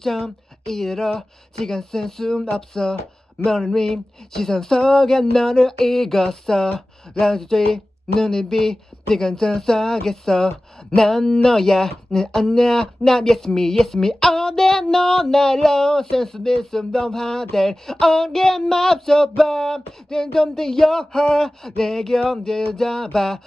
점 이대로 시간 쓸순 없어 머리님 시선 속에 너를 읽었어 라주저히 눈에 비 비건전 서겠어. 난 너야. 는 안나 나 yes me yes me 어데 너 나로 sensitive 좀더 하들. 어게 맙쳐봐. 든든든 your heart 내 경제 잡아.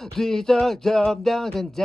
뒤져져 당근자.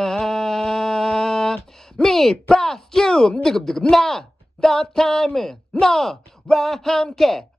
Me plus you. 느금느금 나. That time 너와 함께.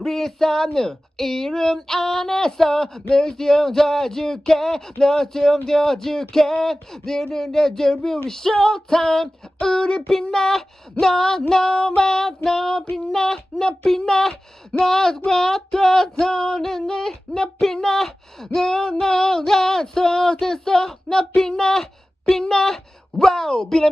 우리 사는 이름 안에서 너좀 도와줄게. 너좀 도와줄게. 너는 내들 우리 showtime 우리 빛나. 너 너와 너 빛나. 너 빛나. 너와 또 너는 너 빛나. 너 너가 속에서 너 빛나. 빛나 Wow, bina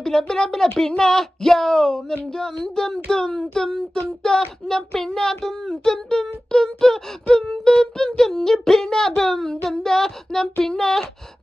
bina bina bina bina, yo, dum dum dum dum dum dum dum, na bina dum dum dum dum dum dum dum dum dum, na bina dum dum dum, na bina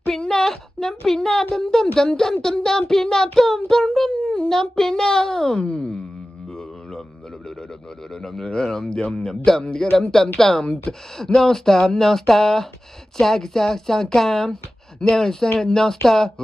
bina na bina dum dum dum dum dum dum bina dum dum dum na bina. No stop, no stop, 자기작잠깐 내 인생은 non-stop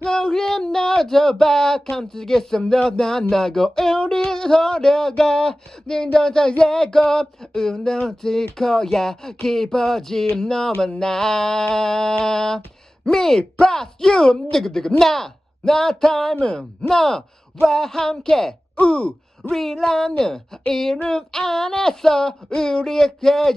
너를 놔줘봐 감추겠음 너난 나고 우리 돌아가 닝동장 예고 운동질 거야 깊어짐 너와 나. Me plus you. 두근두근 나나 타임은 너와 함께. 우 Rilanı irüf anasa Ürükte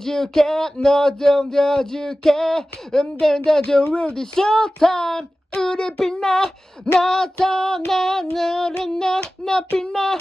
cüke Nodım da cüke Ömden de cüvüldü showtime Ürüpina Nata na nırına Napina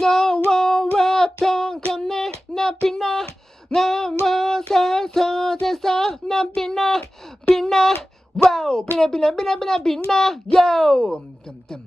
No ova tonkane Napina Namo sen sotesa Napina Pina Wow Pina pina pina pina pina Yo! Dum dum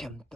Dum.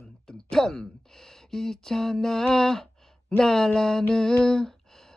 있잖아. 나라는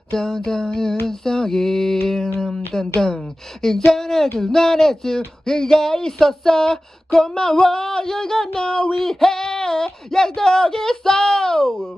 덩덩 속이 덤덩 있잖아 그날의 수가 있었어. 고마워 여기가 너 위해. 약속 있어.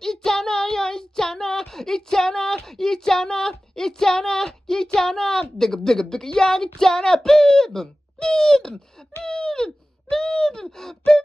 있잖아요 있잖아 있잖아 있잖아 있잖아 있잖아. 뜨겁뜨겁뜨겁 여기 있잖아. 삐쁨 삐쁨 삐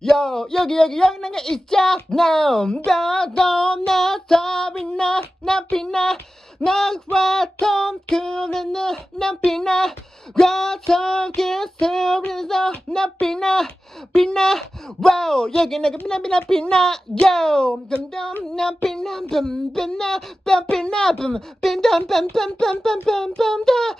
Yo, 여기 여기 여기 난게 있자 난다나 사비나 난피나 나와톰 그래나 난피나 과성기 서비서 난피나 피나 와우 여기 나게 피나 피나 피나 yo 덤덤 난피나 덤덤나 덤피나 덤덤덤덤덤덤덤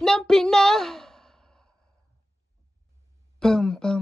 난피나 붐붐